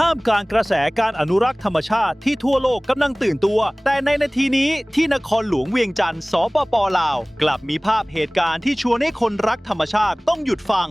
ท่ามกลางกระแสการอนุรักษ์ธรรมชาติที่ทั่วโลกกำลังตื่นตัว แต่ในนาทีนี้ที่นครหลวงเวียงจันทร์สปปลาว กลับมีภาพเหตุการณ์ที่ชวนให้คนรักธรรมชาติต้องหยุดฟัง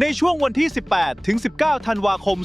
ในช่วงวันที่ 18 ถึง 19 ธันวาคม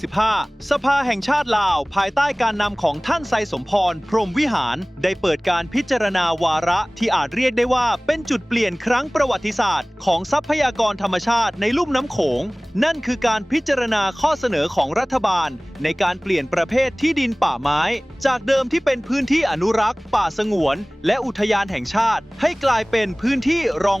2025 สภาแห่งชาติลาว ภายใต้การนำของท่านไซสมพร พรหมวิหาร ได้เปิดการพิจารณาวาระที่อาจเรียกได้ว่าเป็นจุดเปลี่ยนครั้งประวัติศาสตร์ ของทรัพยากรธรรมชาติในลุ่มน้ำโขง นั่นคือการพิจารณาข้อเสนอของรัฐบาล ในการเปลี่ยนประเภทที่ดินป่าไม้ จากเดิมที่เป็นพื้นที่อนุรักษ์ ป่าสงวน และอุทยานแห่งชาติ ให้กลายเป็นพื้นที่รอง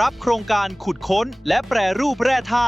รับโครงการขุดค้น และแปรรูปแร่ธาตุ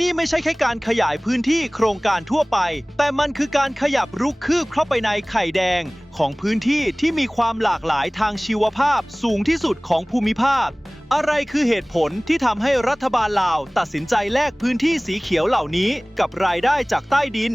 นี่ไม่ใช่แค่การขยายพื้นที่โครงการทั่วไป แต่มันคือการขยับรุกคืบเข้าไปในไข่แดง ของพื้นที่ที่มีความหลากหลายทางชีวภาพสูงที่สุดของภูมิภาค อะไรคือเหตุผลที่ทำให้รัฐบาลลาว ตัดสินใจแลกพื้นที่สีเขียวเหล่านี้กับรายได้จากใต้ดิน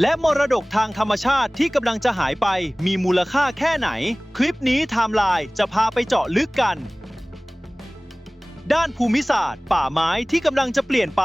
และมรดกทางธรรมชาติที่กำลังจะหายไปมีมูลค่าแค่ไหน คลิปนี้ไทม์ไลน์จะพาไปเจาะลึกกัน ด้านภูมิศาสตร์ ป่าไม้ที่กำลังจะเปลี่ยนไป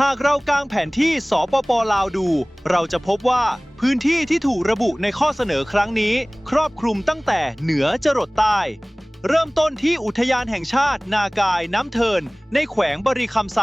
หากเรากางแผนที่สปปลาวดู เราจะพบว่าพื้นที่ที่ถูกระบุในข้อเสนอครั้งนี้ ครอบคลุมตั้งแต่เหนือจรดใต้ เริ่มต้นที่อุทยานแห่งชาตินากายน้ำเทิน ในแขวงบริคำไซ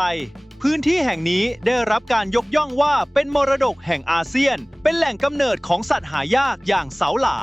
พื้นที่แห่งนี้ได้รับการยกย่องว่าเป็นมรดกแห่งอาเซียน เป็นแหล่งกำเนิดของสัตว์หายากอย่างเสาหลา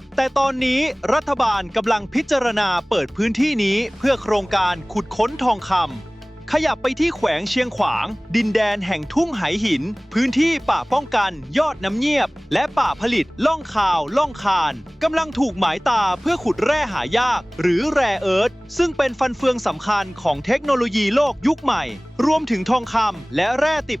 แต่ตอนนี้รัฐบาลกำลังพิจารณาเปิดพื้นที่นี้เพื่อโครงการขุดค้นทองคำขยับไปที่แขวงเชียงขวาง ดินแดนแห่งทุ่งไหหิน พื้นที่ป่าป้องกัน ยอดน้ำเงียบ และป่าผลิตล่องข่าวล่องคานกำลังถูกหมายตาเพื่อขุดแร่หายาก หรือแร่เอิร์ธซึ่งเป็นฟันเฟืองสำคัญของเทคโนโลยีโลกยุคใหม่ รวมถึงทองคำและแร่ติด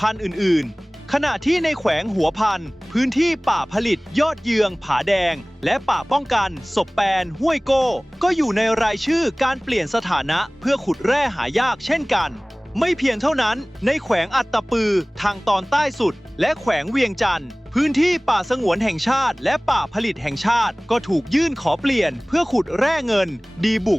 พันอื่น ๆ ขณะที่ในแขวงหัวพัน พื้นที่ป่าผลิตยอดเยือง ผาแดง และป่าป้องกันศพแปน ห้วยโก้ ก็อยู่ในรายชื่อการเปลี่ยนสถานะเพื่อขุดแร่หายากเช่นกัน ไม่เพียงเท่านั้นในแขวงอัตตปือทางตอนใต้สุด และแขวงเวียงจันทร์พื้นที่ป่าสงวนแห่งชาติ และป่าผลิตแห่งชาติ ก็ถูกยื่นขอเปลี่ยนเพื่อขุดแร่เงิน ดีบุ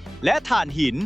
ก และถ่านหิน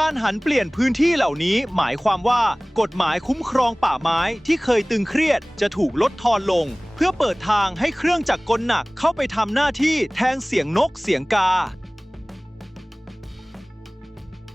การหันเปลี่ยนพื้นที่เหล่านี้หมายความว่า กฎหมายคุ้มครองป่าไม้ที่เคยตึงเครียดจะถูกลดทอนลง เพื่อเปิดทางให้เครื่องจักรกลหนักเข้าไปทำหน้าที่แทนเสียงนกเสียงกา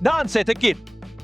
ด้านเศรษฐกิจ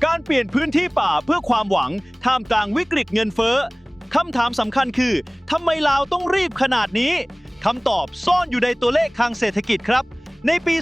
การเปลี่ยนพื้นที่ป่าเพื่อความหวังท่ามกลางวิกฤตเงินเฟ้อคำถามสำคัญคือทำไมลาวต้องรีบขนาดนี้คำตอบซ่อนอยู่ในตัวเลขทางเศรษฐกิจครับ ในปี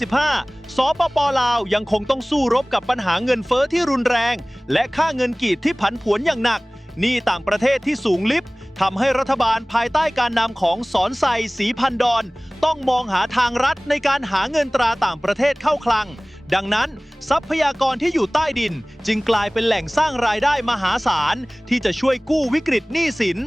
2025 สปปลาวยังคงต้องสู้รบกับปัญหาเงินเฟ้อที่รุนแรง และค่าเงินกีบที่ผันผวนอย่างหนักหนี้ต่างประเทศที่สูงลิบทำให้รัฐบาลภายใต้การนำของสอนไซสีพันดอน ต้องมองหาทางรัฐในการหาเงินตราต่างประเทศเข้าคลัง ดังนั้น ทรัพยากรที่อยู่ใต้ดิน จึงกลายเป็นแหล่งสร้างรายได้มหาศาล ที่จะช่วยกู้วิกฤตหนี้สิน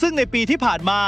ซึ่งในปีที่ผ่านมา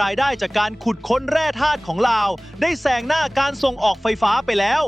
รายได้จากการขุดค้นแร่ธาตุของลาว ได้แซงหน้าการส่งออกไฟฟ้าไปแล้ว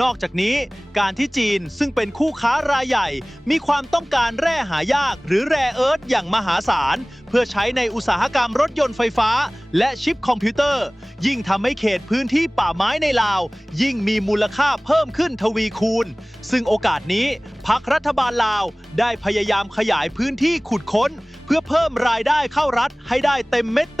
นอกจากนี้การที่จีนซึ่งเป็นคู่ค้ารายใหญ่ มีความต้องการแร่หายากหรือแร่เอิร์ธอย่างมหาศาล เพื่อใช้ในอุตสาหกรรมรถยนต์ไฟฟ้า และชิปคอมพิวเตอร์ ยิ่งทำให้เขตพื้นที่ป่าไม้ในลาว ยิ่งมีมูลค่าเพิ่มขึ้นทวีคูณ ซึ่งโอกาสนี้พักรัฐบาลลาวได้พยายามขยายพื้นที่ขุดค้น เพื่อเพิ่มรายได้เข้ารัฐให้ได้เต็มเม็ดเ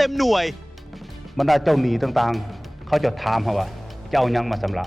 ต็มหน่วย บรรดาเจ้าหนี้ต่างๆ เขาจะถามเขาว่า เจ้ายังมาสำระ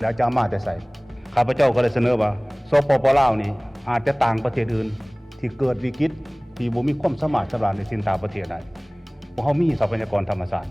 แล้วจะเอามาแต่ใส่ข้าพเจ้าก็เลยเสนอว่าสปปลาวนี่อาจจะต่างประเทศอื่น ที่เกิดวิกฤตที่บ่มีความสามารถสำรับในสินตางประเทศใดเพราะเขามีทรัพยากรธรรมชาติ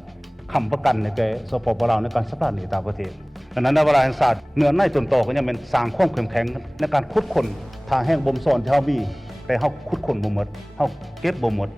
คำประกันในแก่สปปลาวในการสำรับในต่างประเทศดังนั้นในเวลาแห่งศาสตร์เนื้อในจนโตก็ยังเป็นสร้างความเข้มแข็งในการคุดคนทางแห่งบ่มซ่อนที่เฮามี แต่เฮาคุดคนบ่หมดเฮาเก็บบ่หมด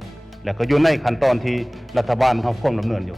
แล้วก็อยู่ในขั้นตอนที่รัฐบาลเขาควบดำเนินอยู่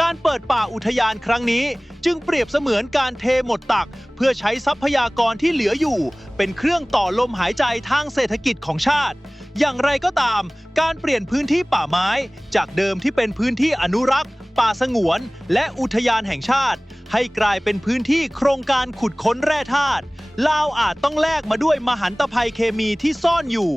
การเปิดป่าอุทยานครั้งนี้ จึงเปรียบเสมือนการเทหมดตัก เพื่อใช้ทรัพยากรที่เหลืออยู่ เป็นเครื่องต่อลมหายใจทางเศรษฐกิจของชาติ อย่างไรก็ตาม การเปลี่ยนพื้นที่ป่าไม้ จากเดิมที่เป็นพื้นที่อนุรักษ์ ป่าสงวน และอุทยานแห่งชาติ ให้กลายเป็นพื้นที่โครงการขุดค้นแร่ธาตุลาวอาจต้องแลกมาด้วยมหันตภัยเคมีที่ซ่อนอยู่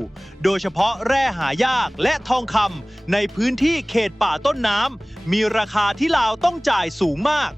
โดยเฉพาะแร่หายากและทองคำในพื้นที่เขตป่าต้นน้ำมีราคาที่ลาวต้องจ่ายสูงมาก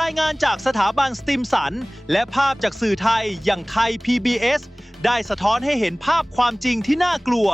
รายงานจากสถาบันสติมสัน และภาพจากสื่อไทยอย่างไทย PBS ได้สะท้อนให้เห็นภาพความจริงที่น่ากลัว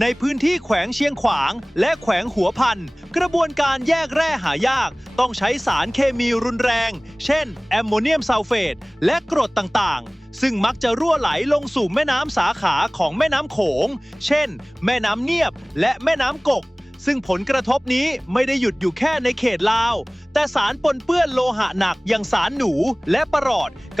ในพื้นที่แขวงเชียงขวาง และแขวงหัวพัน กระบวนการแยกแร่หายาก ต้องใช้สารเคมีรุนแรง เช่น แอมโมเนียมซัลเฟต และกรดต่างๆซึ่งมักจะรั่วไหลลงสู่แม่น้ำสาขาของแม่น้ำโขง เช่น แม่น้ำเนียบและแม่น้ำกก ซึ่งผลกระทบนี้ไม่ได้หยุดอยู่แค่ในเขตลาว แต่สารปนเปื้อนโลหะหนักอย่างสารหนูและประหลอดก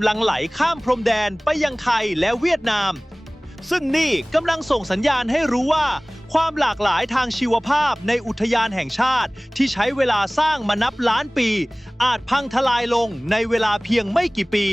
ำลังไหลข้ามพรมแดนไปยังไทยและเวียดนาม ซึ่งนี่กำลังส่งสัญญาณให้รู้ว่า ความหลากหลายทางชีวภาพในอุทยานแห่งชาติ ที่ใช้เวลาสร้างมานับล้านปี อาจพังทลายลงในเวลาเพียงไม่กี่ปี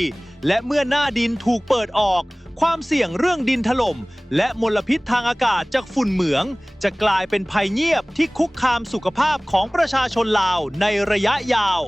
และเมื่อหน้าดินถูกเปิดออก ความเสี่ยงเรื่องดินถล่ม และมลพิษทางอากาศจากฝุ่นเหมือง จะกลายเป็นภัยเงียบที่คุกคามสุขภาพของประชาชนลาวในระยะยาว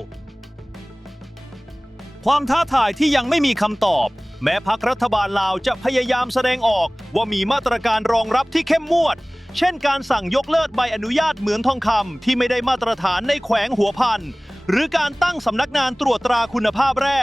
ความท้าทายที่ยังไม่มีคำตอบ แม้พักรัฐบาลลาวจะพยายามแสดงออกว่ามีมาตรการรองรับที่เข้มงวด เช่นการสั่งยกเลิกใบอนุญาตเหมืองทองคำที่ไม่ได้มาตรฐานในแขวงหัวพันหรือการตั้งสำนักงานตรวจตราคุณภาพแร่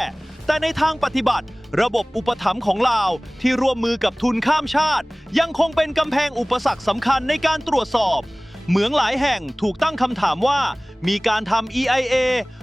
แต่ในทางปฏิบัติ ระบบอุปถัมภ์ของลาว ที่ร่วมมือกับทุนข้ามชาติ ยังคงเป็นกำแพงอุปสรรคสำคัญในการตรวจสอบ เหมืองหลายแห่งถูกตั้งคำถามว่า มีการทำ EIA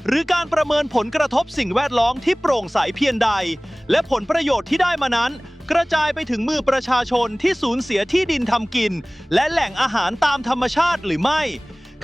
หรือการประเมินผลกระทบสิ่งแวดล้อมที่โปร่งใสเพียงใด และผลประโยชน์ที่ได้มานั้น กระจายไปถึงมือประชาชนที่สูญเสียที่ดินทำกิน และแหล่งอาหารตามธรรมชาติหรือไม่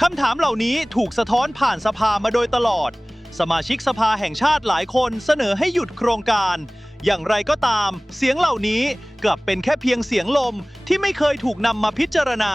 คำถามเหล่านี้ถูกสะท้อนผ่านสภามาโดยตลอด สมาชิกสภาแห่งชาติหลายคนเสนอให้หยุดโครงการ อย่างไรก็ตาม เสียงเหล่านี้กลับเป็นแค่เพียงเสียงลมที่ไม่เคยถูกนำมาพิจารณา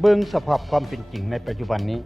เบิ่งสภาพความเป็นจริงในปัจจุบันนี้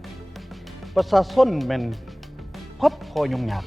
ประชาชนแมันพบพอยุ่งยาก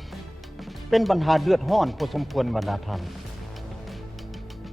เป็นปัญหาเดือดร้อนพอสมควรบรรดาท่าน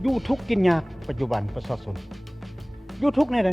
อยู่ทุกกินยากปัจจุบันประชาชนอยู่ทุกในใด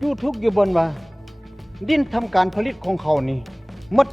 อยู่ทุกอยู่บนว่า ดินทำการผลิตของเขานี่มด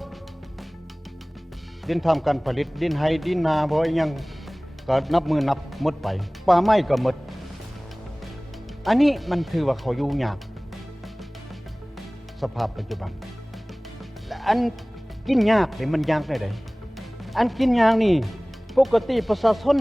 ดินทำการผลิตดินไฮดินนาบ่อิหยังก็นับมือนับหมดไปป่าไม้ก็หมด อันนี้มันถือว่าเขาอยู่ยาก สภาพปัจจุบันและอันกินยากนี่มันยากได้ไดอันกินยากนี่ปกติประชาชน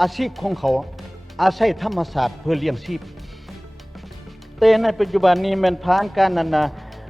อาชีพของเขาอาศัยธรรมศาสตร์เพื่อเลี้ยงชีพ แต่ในปัจจุบันนี้มันผ่านการนันนะ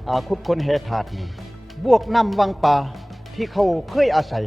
อ่าขุดค้นแห่ถาดนี่ บวกน้ำวังป่า ที่เขาเคยอาศัย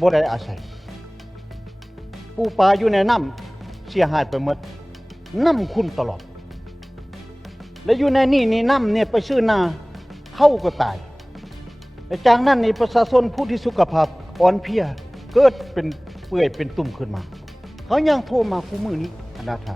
บ่ได้อาศัย ปูปลาอยู่ในน้ำเสียหายไปหมดน้ำคุณตลอด และอยู่ในนี่นี่น้ำเนี่ยไปซื้อนาเข้าก็ตายและจากนั้นนี่ประชาชนผู้ที่สุขภาพอ่อนเพลียเกิดเป็นเปื่อยเป็นตุ่มขึ้นมา เขายังโทรมาคู่มือนี้อนาถา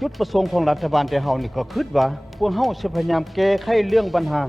จุดประสงค์ของรัฐบาลแต่เฮานี่ก็คิดว่า พวกเฮาจะพยายามแก้ไขเรื่องปัญหา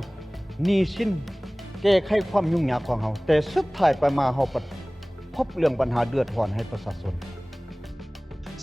หนี้สิน ก้ไขความยุ่งยากของเฮาแต่สุดท้ายไปมาเฮาปพบเรื่องปัญหาเดือดร้อนให้ประชาชน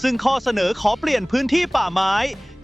ซึ่งข้อเสนอขอเปลี่ยนพื้นที่ป่าไม้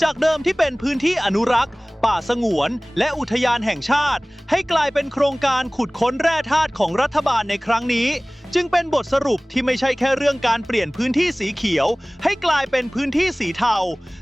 จากเดิมที่เป็นพื้นที่อนุรักษ์ ป่าสงวน และอุทยานแห่งชาติ ให้กลายเป็นโครงการขุดค้นแร่ธาตุของรัฐบาลในครั้งนี้ จึงเป็นบทสรุปที่ไม่ใช่แค่เรื่องการเปลี่ยนพื้นที่สีเขียว ให้กลายเป็นพื้นที่สีเทา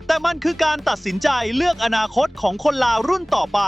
แต่มันคือการตัดสินใจเลือกอนาคตของคนลาวรุ่นต่อไป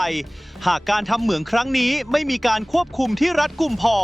หากการทำเหมืองครั้งนี้ไม่มีการควบคุมที่รัดกุมพอ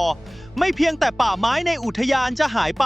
ไม่เพียงแต่ป่าไม้ในอุทยานจะหายไป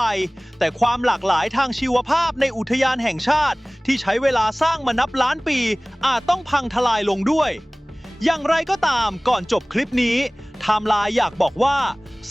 แต่ความหลากหลายทางชีวภาพในอุทยานแห่งชาติ ที่ใช้เวลาสร้างมานับล้านปี อาจต้องพังทลายลงด้วย อย่างไรก็ตามก่อนจบคลิปนี้ไทม์ไลน์อยากบอกว่า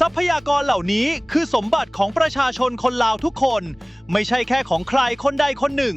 ทรัพยากรเหล่านี้คือสมบัติของประชาชนคนลาวทุกคน ไม่ใช่แค่ของใครคนใดคนหนึ่ง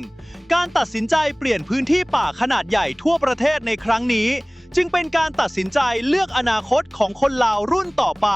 การตัดสินใจเปลี่ยนพื้นที่ป่าขนาดใหญ่ทั่วประเทศในครั้งนี้ จึงเป็นการตัดสินใจเลือกอนาคตของคนลาวรุ่นต่อไป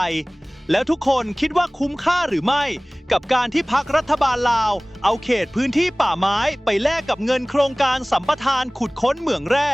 แล้วทุกคนคิดว่าคุ้มค่าหรือไม่ กับการที่พักรัฐบาลลาว เอาเขตพื้นที่ป่าไม้ไปแลกกับเงินโครงการสัมปทานขุดค้นเหมืองแร่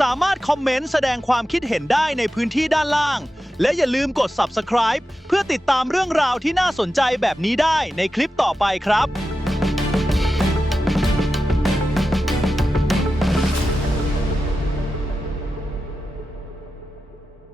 สามารถคอมเมนต์แสดงความคิดเห็นได้ในพื้นที่ด้านล่าง และอย่าลืมกด subscribe เพื่อติดตามเรื่องราวที่น่าสนใจแบบนี้ได้ในคลิปต่อไปครับ